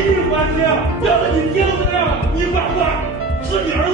你戚关系，要是你爹都这样，你管不管？是你儿。